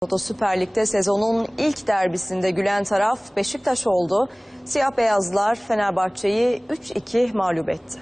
Toto Süper Lig'de sezonun ilk derbisinde gülen taraf Beşiktaş oldu. Siyah beyazlar Fenerbahçe'yi 3-2 mağlup etti.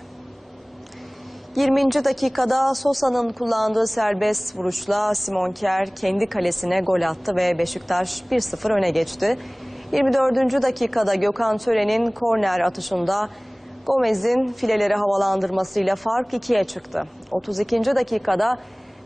20. dakikada Sosa'nın kullandığı serbest vuruşla Simon Kjær kendi kalesine gol attı ve Beşiktaş 1-0 öne geçti. 24. dakikada Gökhan Tören'in korner atışında Gomez'in fileleri havalandırmasıyla fark 2'ye çıktı. 32. dakikada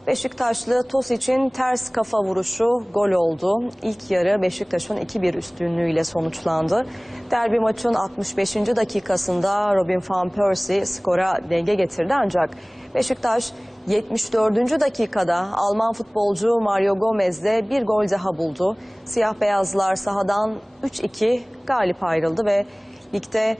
Beşiktaşlı Tosic'in ters kafa vuruşu gol oldu. İlk yarı Beşiktaş'ın 2-1 üstünlüğüyle sonuçlandı. Derbi maçın 65. dakikasında Robin van Persie skora denge getirdi ancak Beşiktaş 74. dakikada Alman futbolcu Mario Gomez'de bir gol daha buldu. Siyah beyazlar sahadan 3-2 galip ayrıldı ve ligde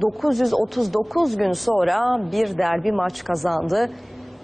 939 gün sonra bir derbi maç kazandı.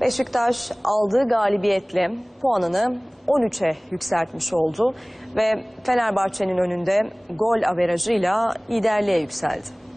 Beşiktaş aldığı galibiyetle puanını 13'e yükseltmiş oldu ve Fenerbahçe'nin önünde gol averajıyla liderliğe yükseldi.